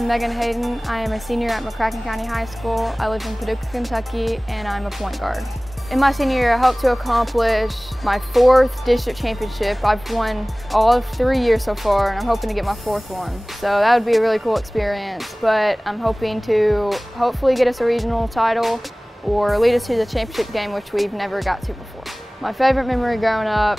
Meagan Hayden. I am a senior at McCracken County High School. I live in Paducah, Kentucky, and I'm a point guard. In my senior year, I hope to accomplish my fourth district championship. I've won all of three years so far, and I'm hoping to get my fourth one. So that would be a really cool experience, but I'm hoping to hopefully get us a regional title or lead us to the championship game, which we've never got to before. My favorite memory growing up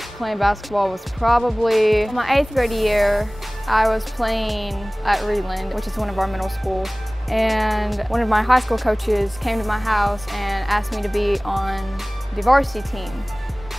playing basketball was probably my eighth grade year. I was playing at Reidland, which is one of our middle schools, and one of my high school coaches came to my house and asked me to be on the varsity team.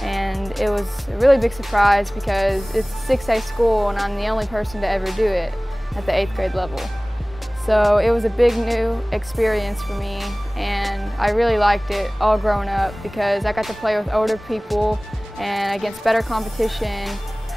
And it was a really big surprise because it's a 6A school and I'm the only person to ever do it at the eighth grade level. So it was a big new experience for me and I really liked it all growing up because I got to play with older people and against better competition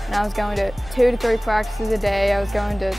and I was going to two to three practices a day. I was going to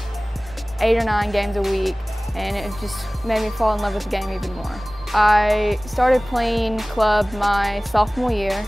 eight or nine games a week, and it just made me fall in love with the game even more. I started playing club my sophomore year.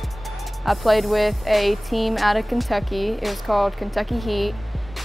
I played with a team out of Kentucky. It was called Kentucky Heat,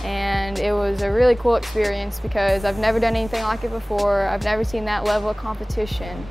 and it was a really cool experience because I've never done anything like it before. I've never seen that level of competition.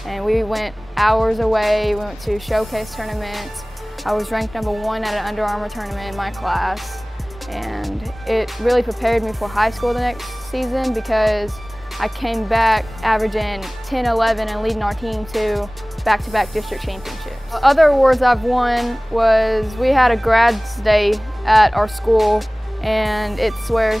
And we went hours away, we went to showcase tournaments, I was ranked number one at an Under Armour tournament in my class and it really prepared me for high school the next season because I came back averaging 10, 11 and leading our team to back-to-back -back district championships. Other awards I've won was we had a grads day at our school and it's where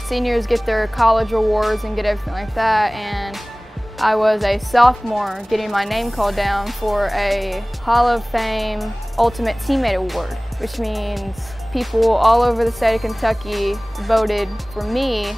seniors get their college awards and get everything like that and I was a sophomore getting my name called down for a Hall of Fame Ultimate Teammate Award, which means people all over the state of Kentucky voted for me,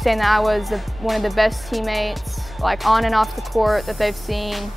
saying that I was one of the best teammates, like on and off the court that they've seen.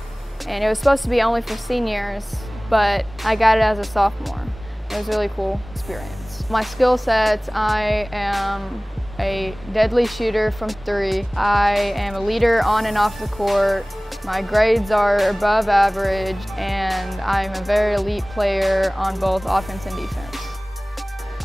And it was supposed to be only for seniors, but I got it as a sophomore. It was a really cool experience. My skill sets, I am a deadly shooter from three. I am a leader on and off the court. My grades are above average and I'm a very elite player on both offense and defense.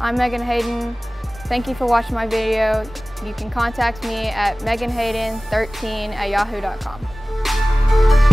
I'm Meagan Hayden. Thank you for watching my video. You can contact me at meganhayden13 at yahoo.com.